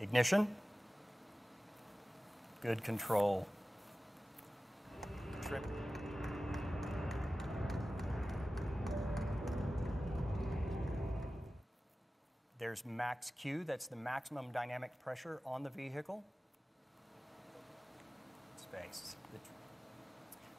Ignition. Good control. Trim. There's max Q, that's the maximum dynamic pressure on the vehicle. Space.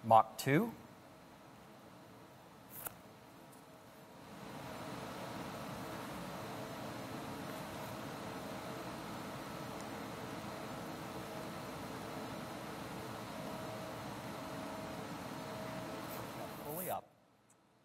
Mach 2.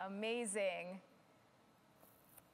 Amazing.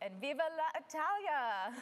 And viva la Italia!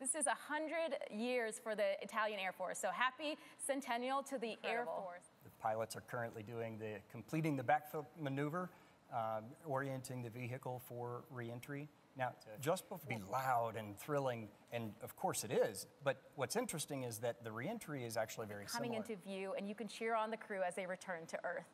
This is 100 years for the Italian Air Force. So happy centennial to the Air Force. The pilots are currently doing the, completing the backflip maneuver, um, orienting the vehicle for reentry. Now, just before be loud and thrilling, and of course it is, but what's interesting is that the reentry is actually very coming similar. into view, and you can cheer on the crew as they return to Earth.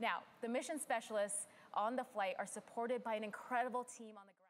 Now, the mission specialists on the flight are supported by an incredible team on the ground.